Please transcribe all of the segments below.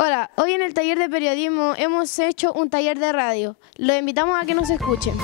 Hola, hoy en el taller de periodismo hemos hecho un taller de radio. Los invitamos a que nos escuchen.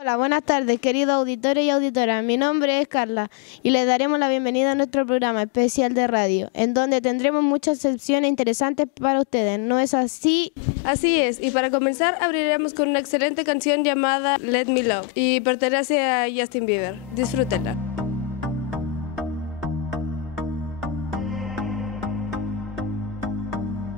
Hola, buenas tardes, queridos auditores y auditoras. Mi nombre es Carla y les daremos la bienvenida a nuestro programa especial de radio, en donde tendremos muchas secciones interesantes para ustedes. ¿No es así? Así es, y para comenzar abriremos con una excelente canción llamada Let Me Love y pertenece a Justin Bieber. Disfrútenla.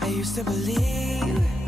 I used to believe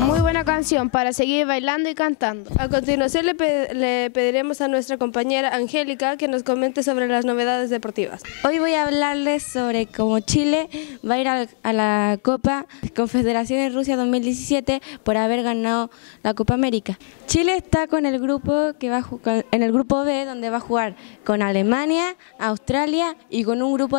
Muy buena canción para seguir bailando y cantando. A continuación le, pe- le pediremos a nuestra compañera Angélica que nos comente sobre las novedades deportivas. Hoy voy a hablarles sobre cómo Chile va a ir a, la Copa Confederaciones Rusia 2017 por haber ganado la Copa América. Chile está con el grupo que va a en el grupo B donde va a jugar con Alemania, Australia y con un grupo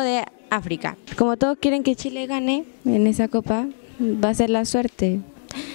de África. Como todos quieren que Chile gane en esa copa, va a ser la suerte.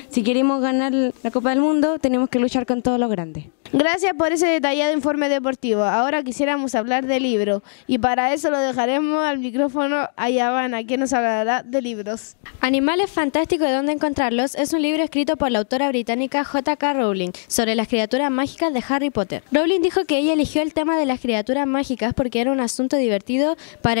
Si queremos ganar la Copa del Mundo, tenemos que luchar con todos los grandes. Gracias por ese detallado informe deportivo. Ahora quisiéramos hablar de libros y para eso lo dejaremos al micrófono a Yavana, quien nos hablará de libros. Animales fantásticos y dónde encontrarlos es un libro escrito por la autora británica J.K. Rowling sobre las criaturas mágicas de Harry Potter. Rowling dijo que ella eligió el tema de las criaturas mágicas porque era un asunto divertido para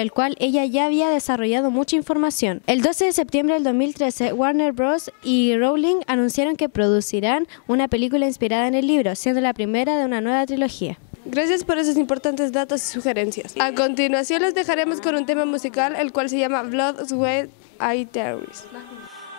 el cual ella ya había desarrollado mucha información. El 12 de septiembre del 2013, Warner Bros. y Rowling anunciaron que producirán una película inspirada en el libro, siendo la primera de una nueva trilogía. Gracias por esos importantes datos y sugerencias. A continuación les dejaremos con un tema musical el cual se llama Blood, Sweat, I Terrorist.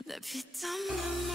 내 피땀눈물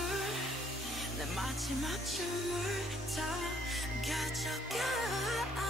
내 마지막 춤을 다 가져가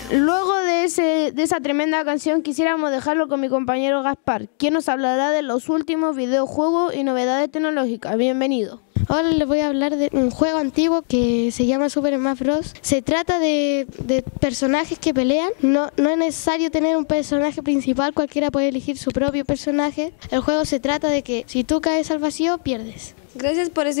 Luego de, ese, de esa tremenda canción quisiéramos dejarlo con mi compañero Gaspar, quien nos hablará de los últimos videojuegos y novedades tecnológicas. Bienvenido. Ahora les voy a hablar de un juego antiguo que se llama Super Smash Bros. Se trata de, de personajes que pelean. No, no es necesario tener un personaje principal, cualquiera puede elegir su propio personaje. El juego se trata de que si tú caes al vacío, pierdes. Gracias por esa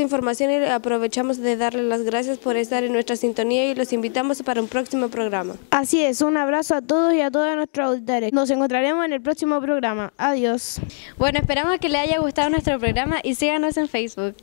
información y aprovechamos de darle las gracias por estar en nuestra sintonía y los invitamos para un próximo programa. Así es, un abrazo a todos y a todas nuestros auditores. Nos encontraremos en el próximo programa. Adiós. Bueno, esperamos que les haya gustado nuestro programa y síganos en Facebook.